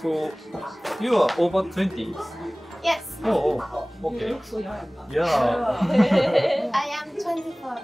So you are over 20? Yes, Oh, oh okay. look so young. Yeah. I am 24.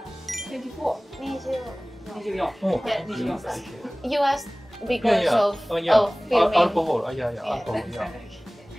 24. 20. 24. Oh, Yeah. okay. You asked Yeah, because yeah. of, Oh, yeah. of Al- filming. alcohol. Ah, yeah, yeah. Yeah. Alcohol. Yeah.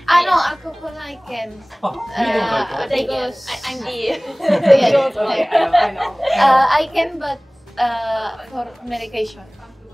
Ah, no, alcohol I can. Ah, you don't like Uh, that? because I, I'm the Yeah, Okay, I know, I uh, I can, but uh, for medication.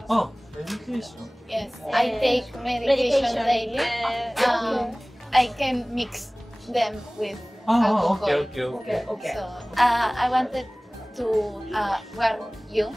Ah, medication. Yes, I take medication, medication. daily. Uh, Um, I can mix them with Ah, alcohol. okay, okay, okay. Okay, okay. So uh, I wanted to uh, warn you.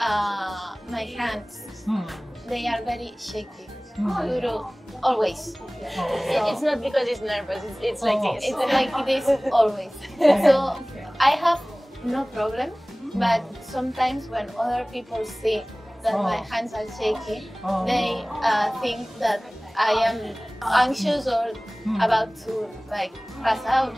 Uh, my hands, Hmm. they are very shaky. Hmm. Guru, always. it- it's not because it's nervous. It's, it's like Oh. this. It's like this always. So I have no problem, but sometimes when other people see that my Oh. hands are shaky, Ah. they uh, think that I am anxious or Hmm. about to like pass out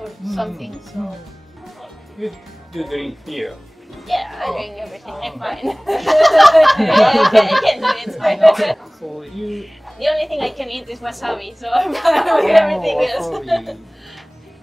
or Hmm. something. So You, you drink beer. Yeah, I'm doing everything. I'm fine. I, can, I can do it. So you. the only thing I can eat is wasabi, so I'm fine with everything else.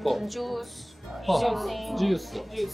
Oh, Juice, oh, something. juice. Juice.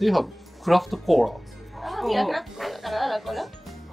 Do you have craft cola? Ah, mira acá. ¿Canadá cola?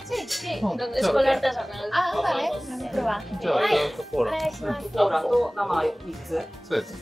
Sí, sí, oh, donde es con artesanal. Ah, vale, じゃあ、コーラ。コーラと生ミックス。そうです。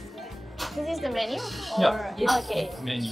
This is the menu? Or... Yeah. Yes. Okay. Menu.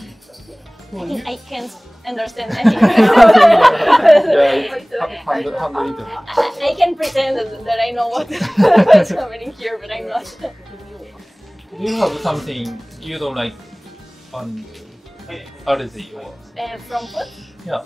I can't understand anything. yeah, hand, hand I, I can pretend that, I know what's happening here, but I'm not. Do you have something you don't like on allergy or? Uh, from food? Yeah.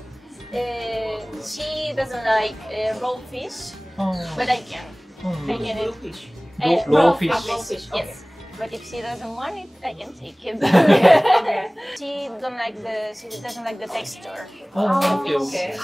Uh, she doesn't like uh, raw fish, Oh, but I can. I mm. can eat fish. uh, Raw- raw fish. Raw fish, okay. Yes. But if she doesn't want it, I can take it. Okay. she don't like the she doesn't like the texture, Oh, okay, Okay. okay.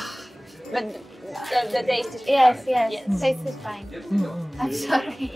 but the, the taste is Yes, fine. yes, Yes. taste is fine. Mm, I'm mm. sorry.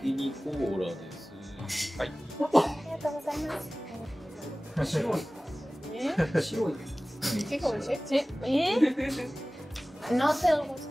先にコーラです。はい。ありがとうございます。白い。白い。 Sí, como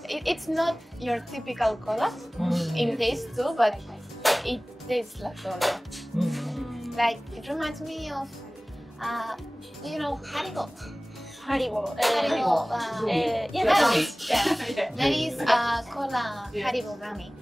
It, it's not your typical cola mm. in taste too, but it tastes like cola. Mm. Like it reminds me of, uh, you know, Haribo. Haribo. Uh, Haribo. Uh, yeah, yeah, that is, yeah. That is uh, cola Haribo gummy.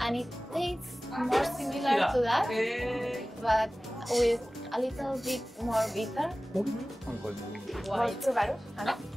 And it tastes more similar to that, but with a little bit more bitter. なんかねー、ワイン。probar?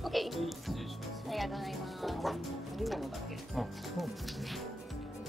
Okay. 失礼します。ありがとうございます。うなんですね。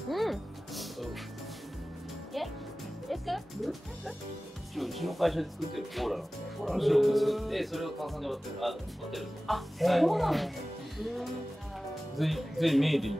Mm. Yeah, it's good. 今日うちの会社で作ってるコーラのコーラのシロップ作ってそれを炭酸で割ってるあ割ってるあ、はいそうなんだ。They, they made it.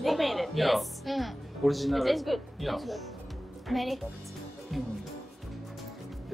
They made it. Yes. Mm, Original. It's good. Yeah. It's good.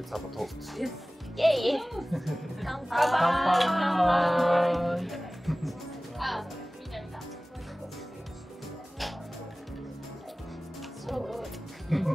very good. Mm. Let's have a toast. Yay! 乾杯。乾杯。あ、見た見た。So good.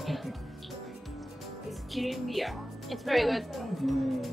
It's killing beer. It's very good. Mm.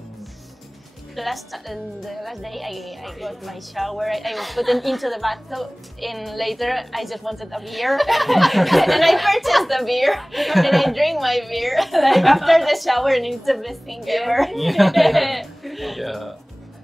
the last ti- uh, the last day I, I got my shower, I, I put it into the bathtub, and later I just wanted a beer, and I purchased a beer, and I drink my beer like after the shower, and it's the best thing ever. Yeah. Yeah.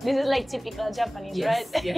This is like typical Japanese, Yes, right? yes.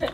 yeah.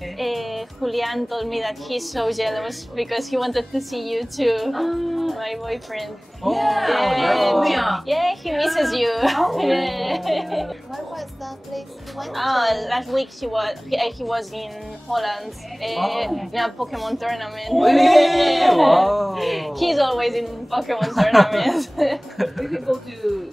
Uh, Julian told me that he's so jealous because he wanted to see you too, my boyfriend. Oh, Yeah. yeah. Yeah, he misses you. Yeah. Where was the place you went Ah, to? last week he was he, uh, he was in Holland uh, in a Pokemon tournament. Hey, wow. He's always in Pokemon tournaments. We could go to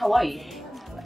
Hawaii.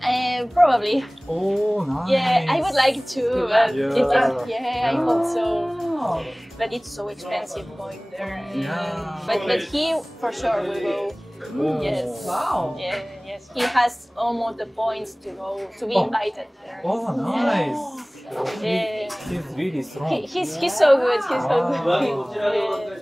Uh, probably. Oh, nice. Yeah, I would like to. But uh, yeah. Yeah, I hope so. But it's so expensive going there. Yeah. But but he for sure will go. Oh. Yes. Wow. Yeah, yes. He has almost the points to go to be oh. invited there. Oh, nice. Yeah. He, he's really strong. He, he's, he's so good. He's so ah. good. Wow. yeah.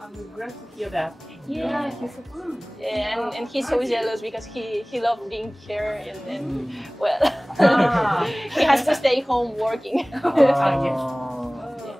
I'm glad to hear that. Yeah. Yeah, and, and he's so jealous because he, he loved being here and then, Mm. well, Ah. he has to stay home working. Ah.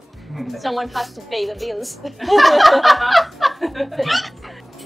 Someone has to pay the bills.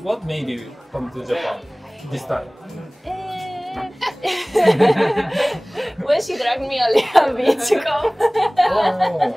What made you come to Japan this time? Eh, well, she dragged me a little bit to come. Oh.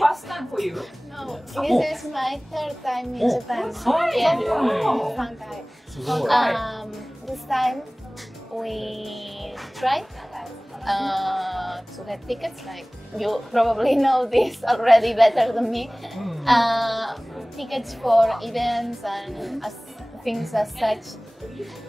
First time for you. This is my third time in Japan. Bankai. Um, this time we tried uh, to get tickets. Like you probably know this already better than me. Uh, tickets for events and as, things as such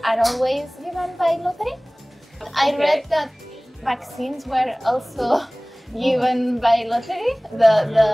are always given by lottery. I read that vaccines were also given by lottery, the the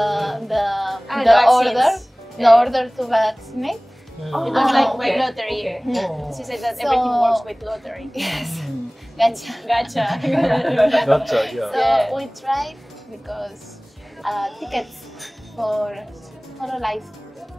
the, ah, the order, yeah. the order to vaccinate. Oh, it was like okay. lottery. Okay. Oh. She said that so, everything works with lottery. Yes. Gotcha. Gotcha. gotcha. Yeah. So yeah. we tried because uh, tickets for Hololive,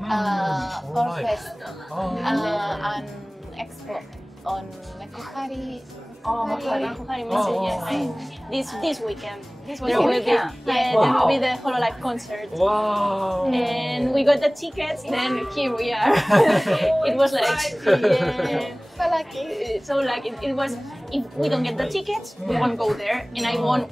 hmm, uh, Horse Fest, oh. uh, and Expo on Makuhari Oh, Makuhari. Makuhari Messe, oh, yes. Oh. oh. This, this weekend. This weekend? Will be, yeah, wow. there will be the Hololive concert. Wow. And we got the tickets, then here we are. it was like, yeah. Lucky. So like it, was, if we don't get the tickets, we won't go there. And I won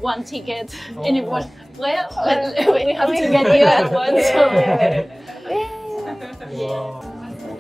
one ticket, and it was well, we have to get you at once. So.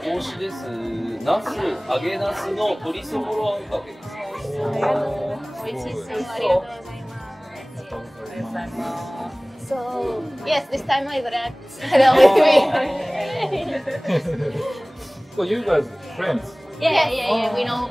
投資です。ナス、揚げナスの鶏そぼろあんかけです。so, yes, this time I brought Sarah with me. so you guys friends? Yeah, yeah, yeah. We know,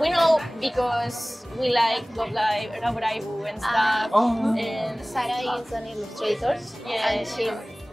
we know because we like Love Live, Rabraibu and stuff. Uh, and Sarah is an illustrator, yeah. and she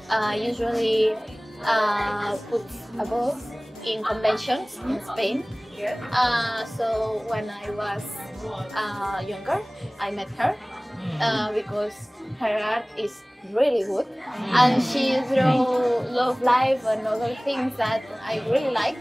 uh, usually uh, puts a book in conventions in Spain. Uh, so when I was uh, younger, I met her uh, because her art is really good, and she drew Love Live and other things that I really like.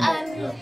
And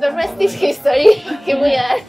the rest is history. Here we are.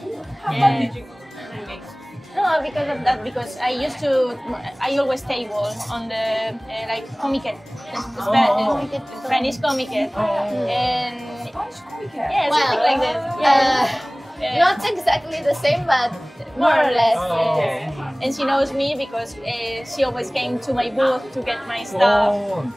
No, because of that, because I used to, I always table on the uh, like Comiket, the Spa- Oh. the Spanish Comiket, and Spanish comic. yeah, Well, something like that. Uh, Yeah. Yeah. Not exactly the same, but more or less. Oh. and she knows me because uh, she always came to my booth to get my stuff. Oh.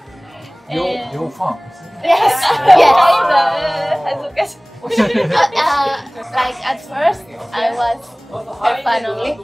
Your, your fan. Yes, Yeah. yes. Uh, uh, like at first, I was her fan only,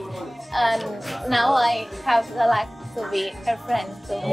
and now I have the luck to be her friend. So Oh,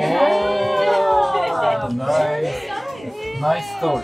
nice. Nice story.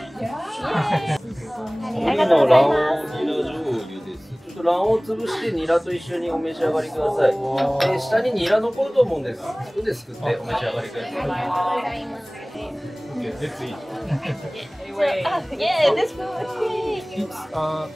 鶏の卵黄ニラ醤油です。ちょっと卵黄潰してニラと一緒にお召し上がりください。えー下にニラ残ると思うんです。スプーンですくってお召し上がりください。Okay, let's eat. Ah, yeah, this food. It's uh,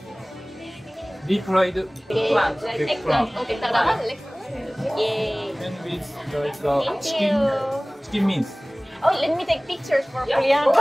deep fried Eggplant. Eggplant. eggplant. Okay. Yay. and with like uh, Thank chicken, you. chicken mince. Oh, let me take pictures for Yeah. Julian.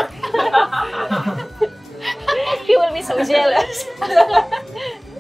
he will be so jealous.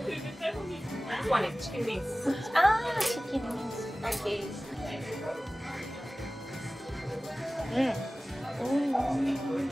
this one is chicken wings. ah, chicken wings. Okay. Mm. Mm.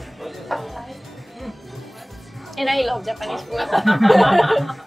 And I love Japanese food.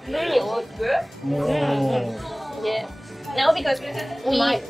really good. Good. Oh. Yeah. Now because we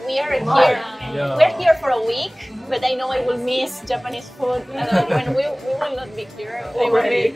we are here, Yeah. we're here for a week, but I know I will miss Japanese food uh, when we, we will not be here. I will be,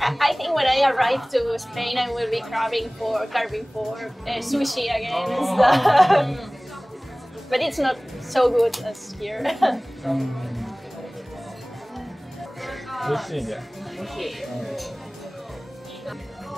I I think when I arrive to Spain, I will be craving for carving for uh, sushi again and stuff. but it's not so good as here. 美味しいね。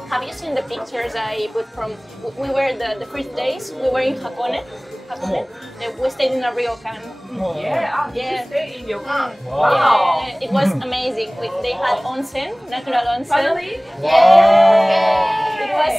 Have you seen the pictures I put from? We were the, the first days. We were in Hakone. Hakone. Uh, We stayed in a ryokan. Oh. Yeah. Ah, did Yeah. you stay in Ryokan? Wow. Yeah, it was amazing. We, they had onsen, natural onsen. Finally. Yeah, it was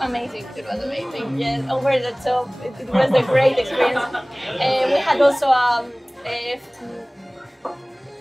amazing. It was amazing. Yes, over the top. It, it was a great experience. Uh, we had also um, a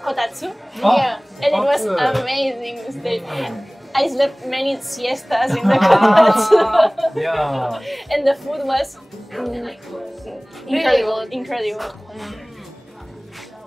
kotatsu. Ah, yeah, and it was kotatsu. amazing. I slept many siestas in the kotatsu. Yeah. and the food was mm, incredible, incredible.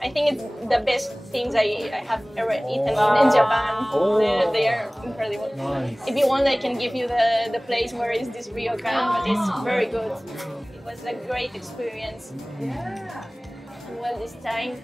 I think it's the best things I, I have ever eaten Oh. in Japan. Oh. They, they are incredible. Nice. If you want, I can give you the, the place where is this ryokan, but it's very good. It was a great experience. Yeah. Well, this time,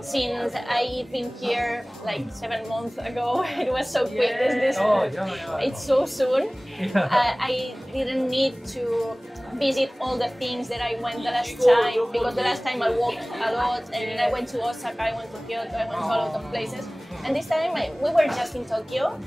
since I've been here like seven months ago, it was so quick. This, this, Oh, yeah, yeah. it's so soon. yeah. I, I didn't need to visit all the things that I went the last time because the last time I walked a lot. and I went to Osaka, I went to Kyoto, I went to a lot of places. And this time I, we were just in Tokyo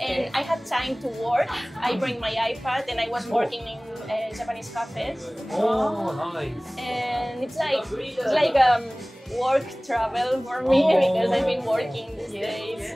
and I had time to work. I bring my iPad and I was working in uh, Japanese cafes. Oh, nice. And it's like it's like um, work travel for me because I've been working these days.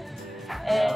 And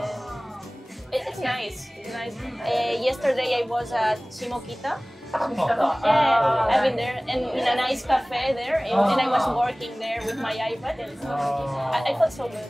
it- it's nice. It's nice. Uh, yesterday I was at Shimokita. Yeah, I've been there and in a nice cafe there, and, and I was working there with my iPad, and I, I felt so good.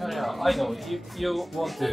Yeah, yeah, I know. You, you want to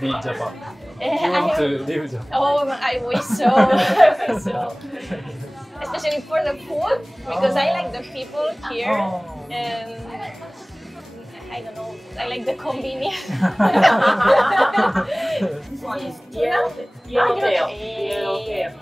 be Japan. You want to live Japan. Oh, I wish so. I wish so. Especially for the food, because I like the people here, Oh. I don't know, I like the convenience. This one is yellow, yellow tail. Yellow tail.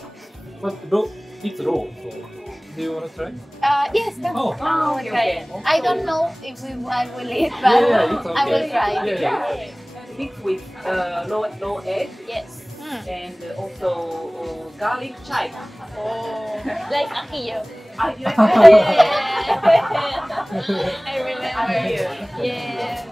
But low, it's low. So, do you want to try? Uh, yes, that's Oh. Oh, okay, okay. I don't know if we, I will eat, but Yeah, yeah, okay. I will try. Yeah, yeah. Mix with uh, no, no egg yes. and also uh, garlic chive. Oh, like ahiyo. Ah, yeah. I remember. you. Yeah.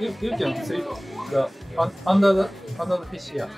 You, you can see the un, under the under the fish here.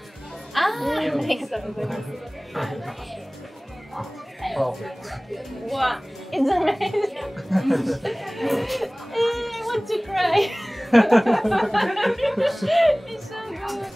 Ah, thanks so. Perfect. Wow, it's amazing. I want to cry. it's so good.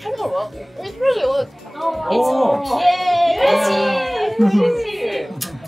Hello, it's really good. Oh. Yay! Yay!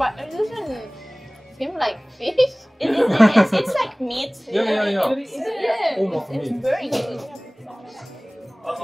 but it doesn't seem like fish. It, it's, it's like meat. Yeah, yeah, yeah. It's, yeah. It's, very good.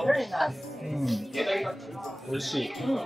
Very nice. Mm. Mm.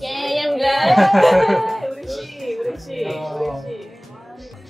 Yay, I'm glad.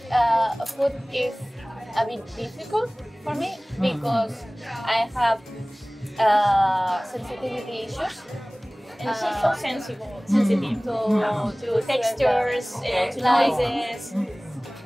Uh, food is a bit difficult for me because I have uh, sensitivity issues and she's so sensible, sensitive to, to textures and to noises.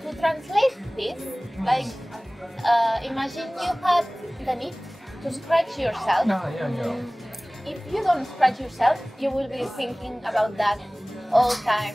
To translate this, like uh, imagine you had the need to scratch yourself. No, yeah, yeah. If you don't scratch yourself, you will be thinking about that all time.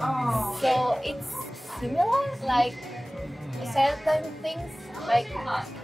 Oh. So it's similar, like certain things, like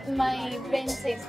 my brain says,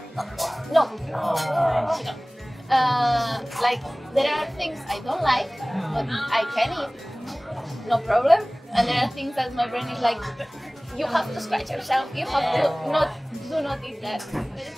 no, oh. no. Uh, like there are things I don't like, but I can eat, no problem. And there are things that my brain is like, you have to scratch yourself. You have to not do not eat that.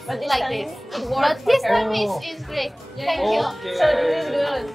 But this like time this. it worked But this for her. time is, is great. Thank you. So this is good.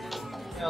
いや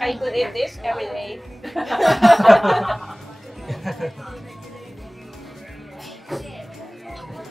I could eat this every day.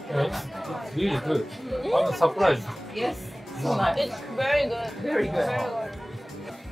It's really good. I'm surprised. Yes. So nice. It's very good. Very good. Very good.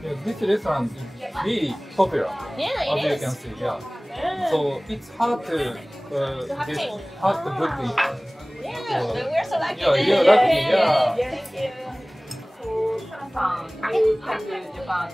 Yeah, this restaurant is really popular, Yeah, as you it can see. Yeah. Yeah. So it's hard to uh, To have get, tail. hard to book it. Yeah, we're so lucky. Yeah, you're lucky, yeah. Yes. Thank you. So, Sana-san, you came to Japan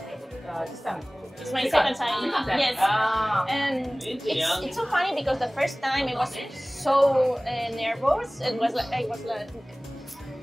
uh, this time. It's my second time. Yes. Ah. And it's, it's so funny because the first time I was so uh, nervous. It was like I was like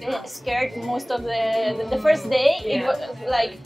uh, scared most of the the, the first day. It was like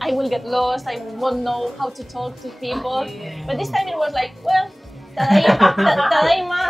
I will get lost. I won't know how to talk to people. Yeah. But this time it was like, well, tadaima, ta- tadaima,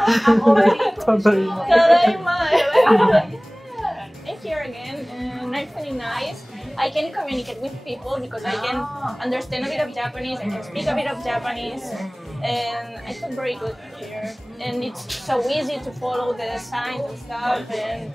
Tadaima. tadaima. Yeah, I'm here again, and I'm feeling nice. I can communicate with people because I can understand a bit of Japanese. I can speak a bit of Japanese, and I feel very good here. And it's so easy to follow the signs and stuff. And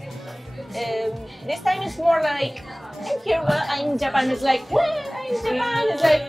um, this time it's more like I'm here, but I'm in Japan. It's like, well, I'm in Japan. It's like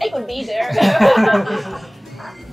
I could be there.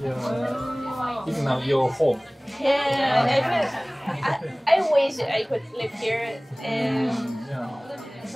Yeah. It's now your home. yeah, I, feel, I, I wish I could live here. And Yeah.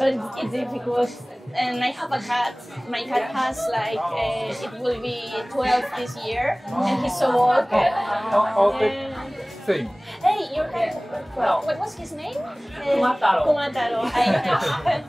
But it's difficult. And I have a cat. My cat has like uh, it will be 12 this year, and he's so old. Oh, okay. And- Same. Hey, your cat. Well, What was his name? Uh, Kumataro. Kumataro. I, I,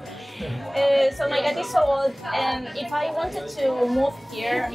uh, so my cat is so old, and if I wanted to move here,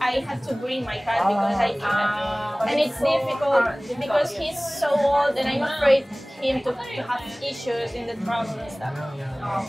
I had to bring my cat because I Ah, and it's difficult because he's so old, and I'm afraid him to, to have issues in the travel and stuff.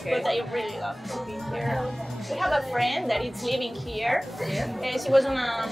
But I really love to be here. We have a friend that is living here. Uh, she was on um,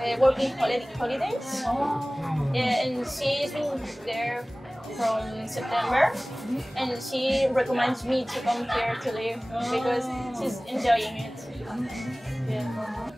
uh, working holiday, holidays, uh, and she's been there from September, and she recommends me to come here to live because she's enjoying it. Yeah.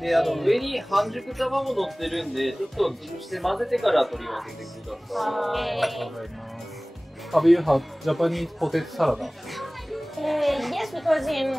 であの上に半熟卵乗ってるんでちょっと潰して混ぜてから取り分けてくださ Yay. Have you had Japanese potato salad? Uh, yes, because in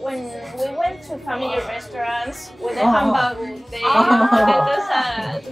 when we went to family restaurants with the Ah. hamburger, they potato salad.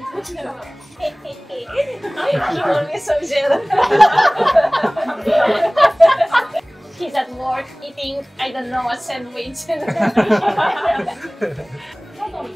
he always so jealous. He's at work eating, I don't know, a sandwich.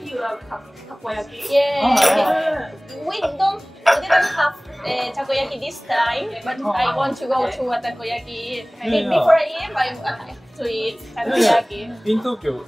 You love ta- takoyaki? yeah, we don't, we didn't have uh, takoyaki this time, but I want to go to a takoyaki. I mean, Yeah. before I leave, I I have to eat takoyaki. In Tokyo,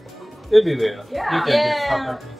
everywhere Yeah. you can Yeah. get takoyaki.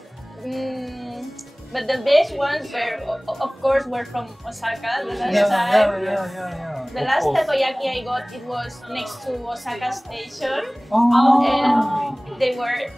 Mm, but the best ones were, of course, were from Osaka. The last Yeah, time, yeah, yeah, yeah, yeah. the Of last course. takoyaki I got, it was next to Osaka Station, Oh. and they were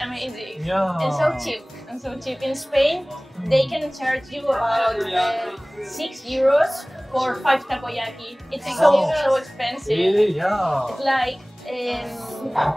amazing Yeah. and so cheap. And so cheap in Spain, they can charge you about uh, six euros for five takoyaki. It's so so expensive. Eh, yeah. It's like um,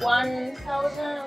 one thousand.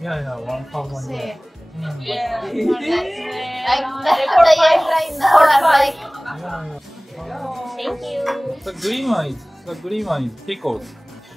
Yeah, yeah, one thousand. Yeah. Mm. Yeah. Like Uh, the, for the five- yen right now for are five. like Yeah, yeah. Thank you. The green one is the green one is pickles.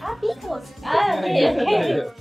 Ah, pickles. Ah, okay, Yeah, yeah, okay. yeah.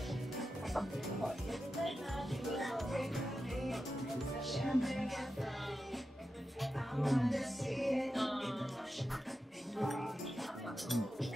Mm.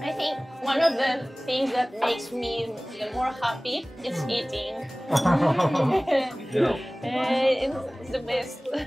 I think one of the things that makes me the more happy is eating. Yeah. Eh, it's, the best.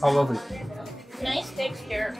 How was it? nice texture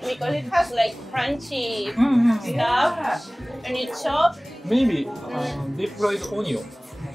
because it has like crunchy Mm-hmm. stuff and it's chopped. Maybe um, deep fried onion.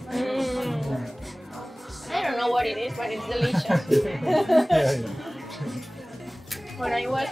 Mm. I don't know what it is, but it's delicious. yeah, yeah. When I was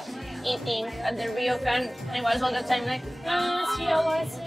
eating at the Ryokan, I was all the time like, ah, shiawase.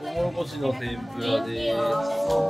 トウモロコシの天ぷらで.す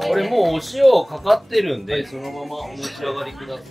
これもうお塩かかってるんで、そのままお召し上がりください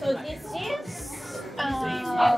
So this is. Uh,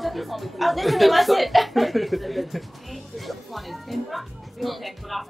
oh, this is mustard. This one is tempura. This is tempura.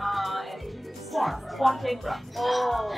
Uh, and corn. Corn tempura. oh,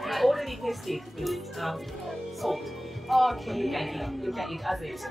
I already tasted with um, salt. So you can eat. You can eat as is.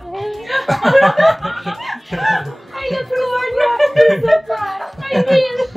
I don't know what I did.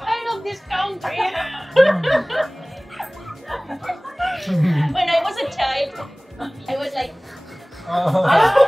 I love this country. when I was a child, I was like sitting like this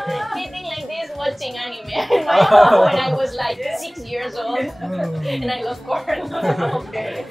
watching anime in my home when I was like six years old, mm. and I love corn. okay.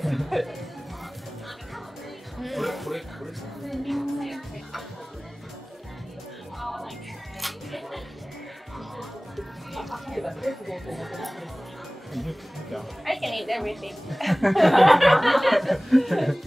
I can eat everything.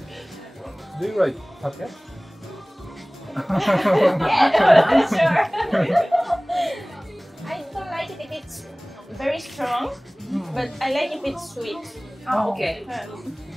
Do you like sake? yeah, sure very strong, but I like if it's sweet. Ah, okay.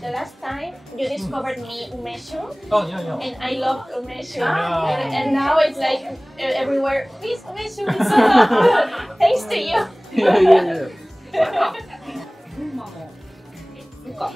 The last time you discovered me umeshu, Oh, yeah, yeah. and I loved umeshu, Ah. and, and now it's like uh, everywhere. Please umeshu, it's so good. Thanks to you. yeah, yeah, yeah.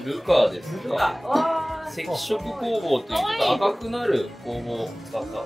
ルカーですルカ。わー赤色工房っていうちょっと赤くなる工房を使ったお酒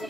Oh,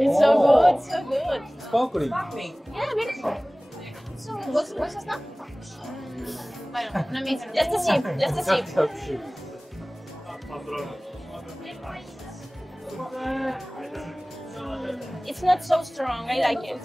it's so good, so good. Sparkling. Yeah, very So, what's, what's this now? Bueno, no me Just a sip, just a sip. Just a sip. It's not so strong. I like it.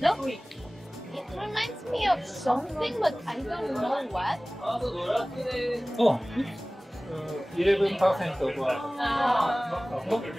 No? It reminds me of something, but I don't know what. Oh, uh, 11% of what? Uh,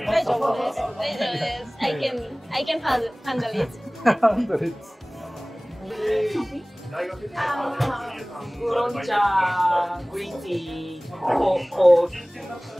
daijoubu desu. Daijoubu desu. I can, I can handle, it. handle it. ウーロン茶、グリーンティー、ココー、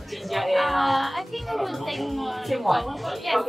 ジンジャーエア。I think I あ take more. More. Yeah.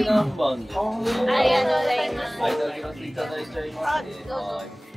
南蛮。ありがとうございます。いただいちゃいます。はい。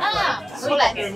ああ、そうだ。え、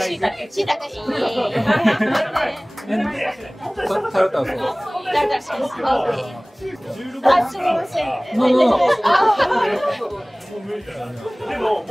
しいたけ、しいたけいい。タルタルそう。タルタルそう。あ、す。みません。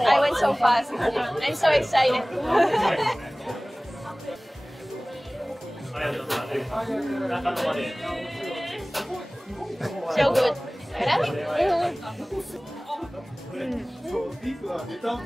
I went so fast. I'm so excited. ありがとうございます。中野まで。So good. Really? Então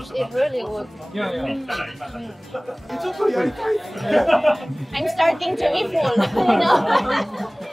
is really good. Yeah, yeah. I'm starting to be full.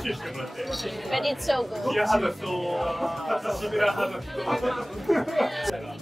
But it's so good.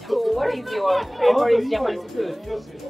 so what is your favorite Japanese food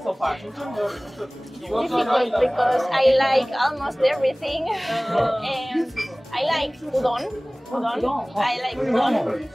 so far? Difficult because I like almost everything. and I like udon. udon. I like udon.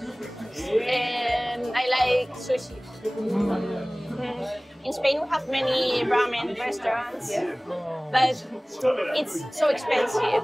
And I like sushi. Mm. Mm. In Spain, we have many ramen restaurants, but it's so expensive.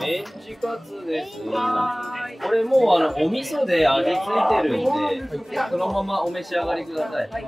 メンチカツです。これもうあのお味噌で味付いてるんで、そのままお召し上がりください。Like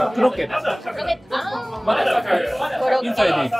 a croquette. Croquette. Ah, But inside is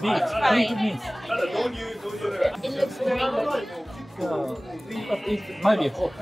beef, beef meat. ただ導入、導入だから。it looks very good. Uh, it might be hot.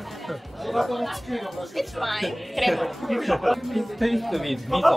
It's fine. Crema. It tastes with miso.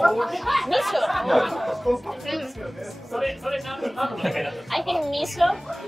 Miso. I think miso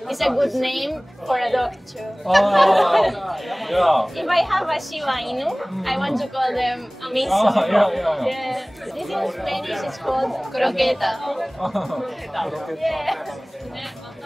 is a good name for a dog too. Ah, yeah. If I have a Shiba Inu, I want to call them miso. Ah, yeah, yeah, yeah. Yeah. This in Spanish is called croqueta. Croquette. Yeah.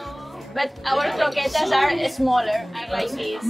But our croquetas are smaller, are like this.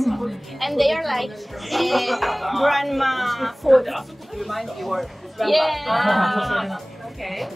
And they are like eh, grandma food. Remind your Yeah. Okay.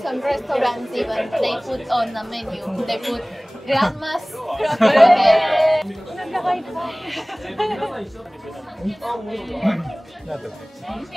Some restaurants even they put on the menu. They put ってやんます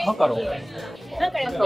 マカロンなんかやって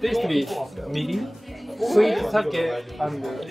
ペーストリー、みりん、スイート酒、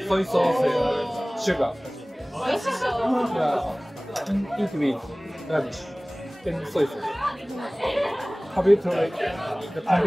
ソイソース、シュガー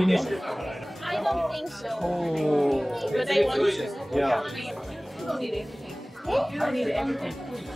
いいですね。No,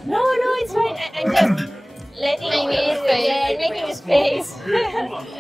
no, it's fine. I, I'm just letting Making it, space. yeah, making space.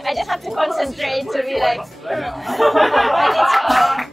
I just have to concentrate to be like. but it's fine.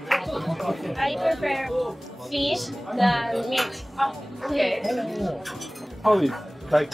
I prefer fish than meat. Okay. How is like?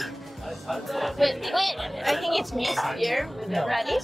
Wait, wait, I think it's mixed here with the radish.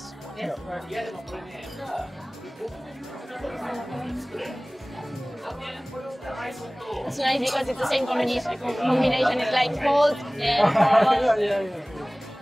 It's nice because it's the same combination. Combination is like cold and yeah, hot. yeah, yeah.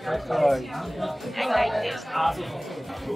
I like this.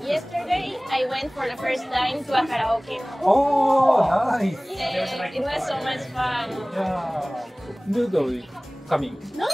Yesterday, I went for the first time to a karaoke. Oh, nice. Yeah, it was so much fun. Yeah. Noodle coming. No?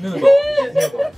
Noodle. Noodle.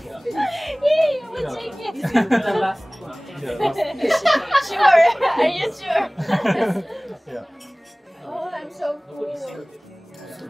Yay, I will take it. The last one. Yeah, last Sure. Are you sure? Yeah Oh, I'm so full.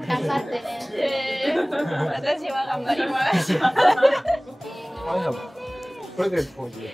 頑張ってね。えー私は頑張ります。 I have present for you.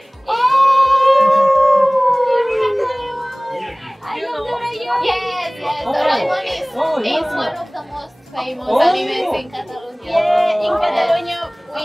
Yes, yes. Doraemon is, Oh, is yeah. one of the most famous Oh. animes in Catalonia. Yeah, in Catalonia, we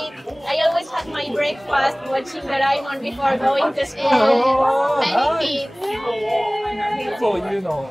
I always had my breakfast watching Doraemon before going to school. Oh, Yes, nice. many kids. So you know.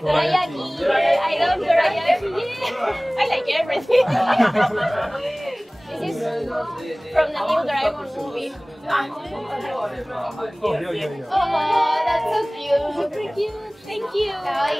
Dorayaki. I love Dorayaki. I like everything. this is from the new Doraemon movie. Oh, oh, that's so cute. Super cute. Thank you. Yeah,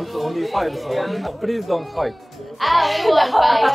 it's only five, so please don't fight. Ah, we won't fight.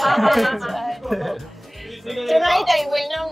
Tonight I will not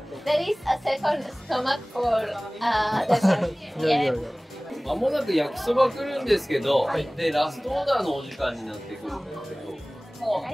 know. There is a second stomach for uh, dessert. Yeah, yeah, yeah. まもなく焼きそば来るんですけど、でラストオーダーのお時間になってくるんですけど。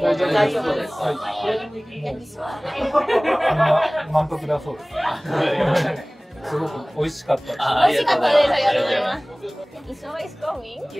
大丈夫です。大丈夫ですはい。は満腹だそうです。すごく美味しかったです。あありがとうございます。ありがとうございます is coming.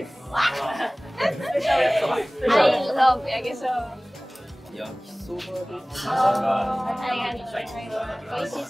I love yakisoba. 焼きそば。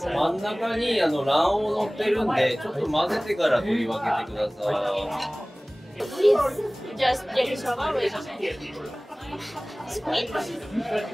真ん中にあの卵黄乗ってるんで、ちょっと混ぜてから取り分けてください。squid?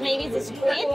Maybe the squid?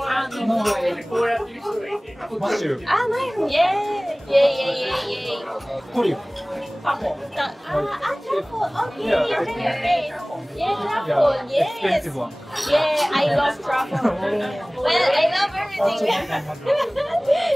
Mushroom. Ah, mushroom. Yeah. Yeah, yeah, yeah, yeah. Tofu. Ah, ah, truffle. Okay, yeah, okay, okay. Yeah, truffle. Yeah, yes. Expensive one. Yeah, I love truffle. well, I love everything.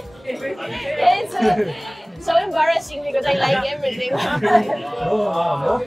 It's so, so embarrassing because I like everything. no, no,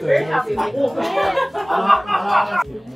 not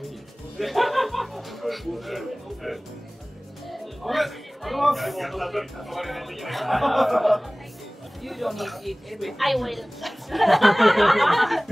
everything. I will.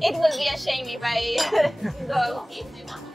it will be a shame if I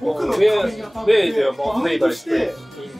僕の髪が立ってバウンドして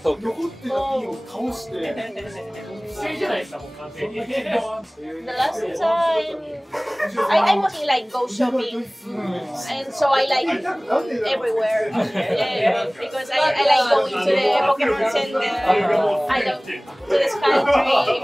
残ってたピンを倒して正じゃないですかもう完全に The last time I, I'm working like go shopping and so I like everywhere yeah, because I, I like going to the Pokemon Center I don't to the Sky Tree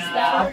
stuff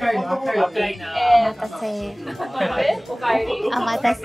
おかえりおかえりお待たせ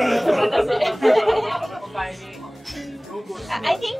I think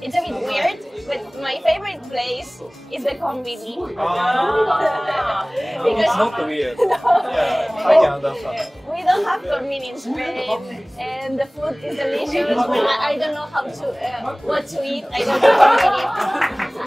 it's a bit weird, but my favorite place is the convenience. It's because not weird. Yeah, I can understand. we don't have convenience Spain, and the food is delicious. I, I don't know how to uh, what to eat. I don't know how many.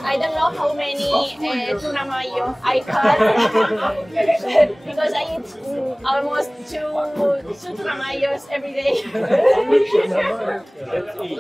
I don't know how many uh, tuna mayo I had because I eat mm, almost two two tuna mayos every day. Let's eat.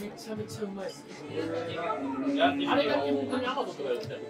めちゃめちゃうまいすあれだけ本当にアマゾンとかったら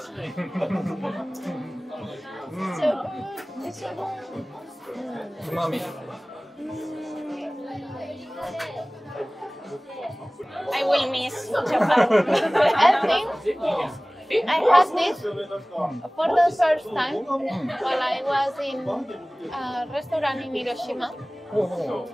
さない。うまみ。I will miss Japan. I think. I had this for the first time while I was in a restaurant in Hiroshima.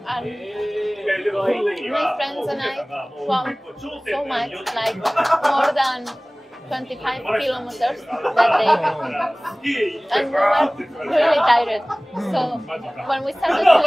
And my friends and I wow, so much, like more than 25 kilometers that day. Oh. And we were really tired. So when we started to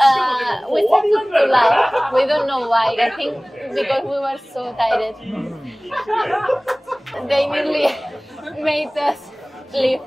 uh, we started to laugh. We don't know why. I think because we were so tired. they nearly made us leave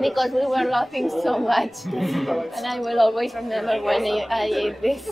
because we were laughing so much. and I will always remember when I, I ate this.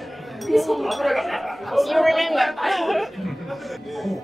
You remember?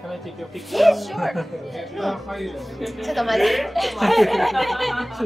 Can I take your picture? Yes, sure. ちょっと待って。ワン、ツ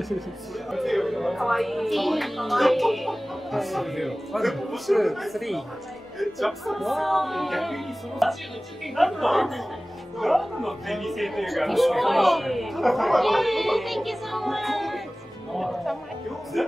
ー、スリー。逆にその何の何のデビ制というか! Thank you so much. We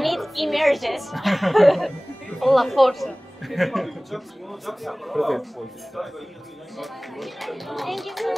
need emerges all la force. Thank you so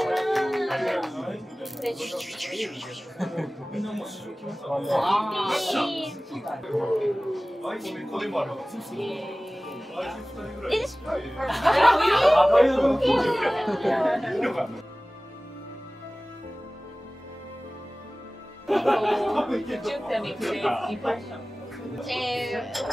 much. uh,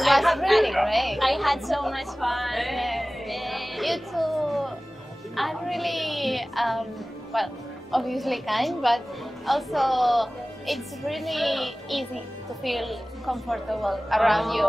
was really great. I had so much fun. You two are really, um, well, obviously kind, but also it's really easy to feel comfortable around you.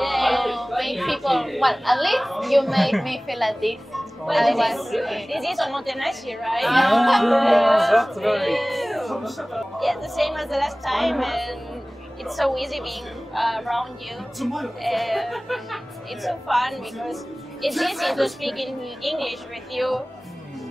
You make people, well, at least you make me feel at this. Well, this was, is, this is Omotenashi, right? Ah, that's right. Yeah, the same as the last time, and it's so easy being uh, around you. Uh, it's so fun because it's easy to speak in English with you.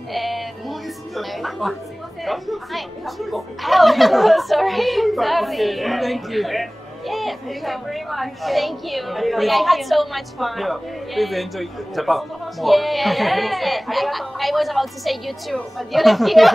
And Hi. oh, sorry, sorry. Thank you. Thank you very much. Thank you. Like, I had so much fun. Yeah, we've enjoyed Japan. More. Yeah, yeah. I, I, was about to say you too, but you live here.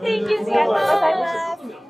thank you, Ziato.